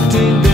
often